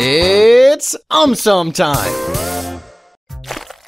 It's AumSum time!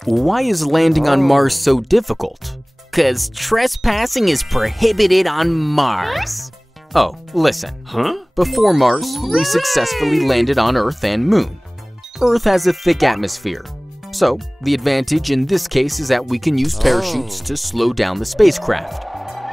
Why is landing on Mars so difficult? Cause trespassing is prohibited on Mars. Oh, listen. Huh? Before Mars, we successfully landed on Earth and Moon. Earth has a thick atmosphere. So, the advantage in this case is that we can use oh. parachutes to slow down the spacecraft.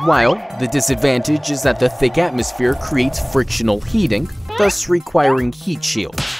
While the disadvantage is that the thick atmosphere creates frictional heating, thus requiring heat shields.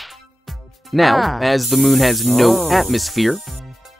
Now, ah. as the moon has no oh. atmosphere,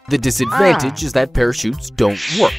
the disadvantage ah. is that parachutes don't work.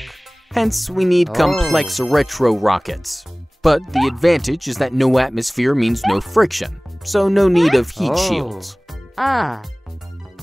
Hence, we need oh. complex retro rockets. But the advantage is that no atmosphere means no friction, so no need of heat oh. shields. Ah.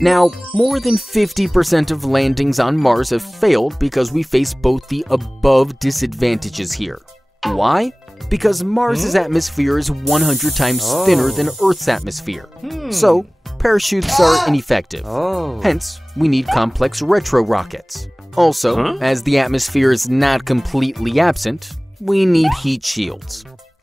Now, more than 50% of landings on Mars have failed because we face both the above disadvantages here. Why? Because Mars's hmm? atmosphere is 100 times thinner than Earth's atmosphere. Hmm. So, parachutes are ineffective. Oh. Hence, we need complex retro rockets. Also, Huh? as the atmosphere is not completely absent, we need heat shields.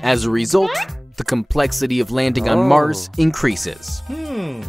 As a result, the complexity of landing on Mars oh. increases. Hmm.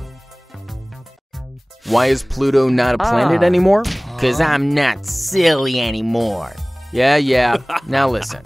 Why is Pluto not a planet ah. anymore? Cause I'm not silly anymore. Yeah, yeah. Now listen.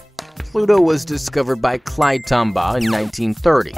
Pluto was discovered by Clyde Tombaugh in 1930.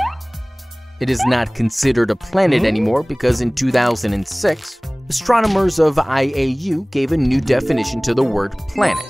It is not considered a planet hmm? anymore because in 2006, astronomers of IAU gave a new definition to the word planet.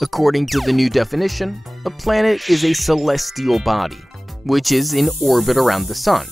According to the new definition, a planet is a celestial body, which is in orbit around the sun,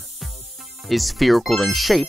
is spherical in shape,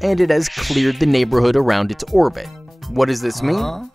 and it has cleared the neighborhood around its orbit. What does this mean? Uh-huh.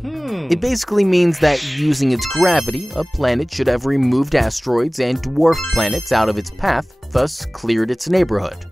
Hmm. It basically means that using its gravity, a planet should have removed asteroids and dwarf planets out of its path, thus cleared its neighborhood.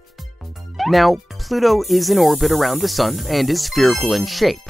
Now, Pluto is in orbit around the Sun and is spherical in shape.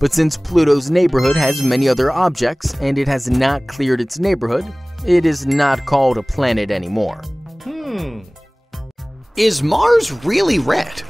But since Pluto's neighborhood has many other objects and it has not cleared its neighborhood, it is not called a planet anymore. Hmm. Is Mars really red?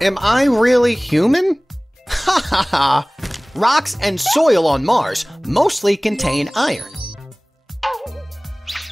Am I really human? Ha ha ha! Rocks and soil on Mars mostly contain iron.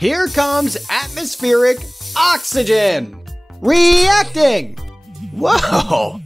Here comes atmospheric oxygen! Reacting! Whoa!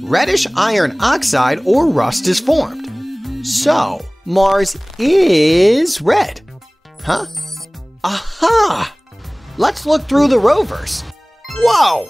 Reddish iron oxide or rust is formed. So, Mars is red. Huh? Aha! Let's look through the rovers. Whoa!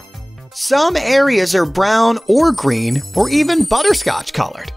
Some areas are brown or green or even butterscotch colored.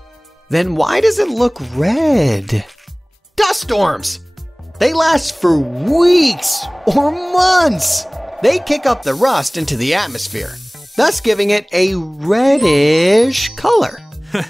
Then why does it look red? Dust storms! They last for weeks or months. They kick up the rust into the atmosphere, thus giving it a reddish color.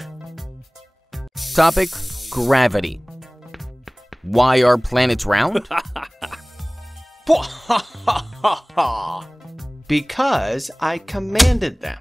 Topic Gravity. Why are planets round? because I commanded them.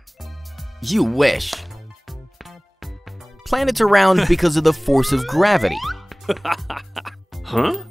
You wish. Planets are round because of the force of gravity. Huh?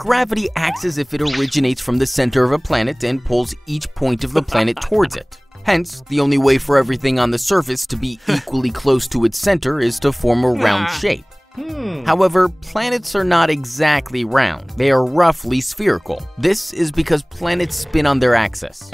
Gravity acts as if it originates from the center of a planet and pulls each point of the planet towards it. Hence, the only way for everything on the surface to be equally close to its center is to form a ah. round shape. Hmm. However, planets are not exactly round. They are roughly spherical. This is because planets spin on their axis.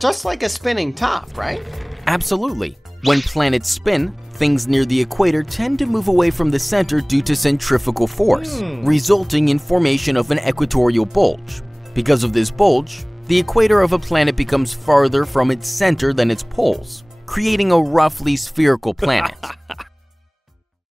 Just like a spinning top, right? Absolutely. When planets spin, things near the equator tend to move away from the center due to centrifugal force, hmm. resulting in formation of an equatorial bulge. Because of this bulge, the equator of a planet becomes farther from its center than its poles, creating a roughly spherical planet.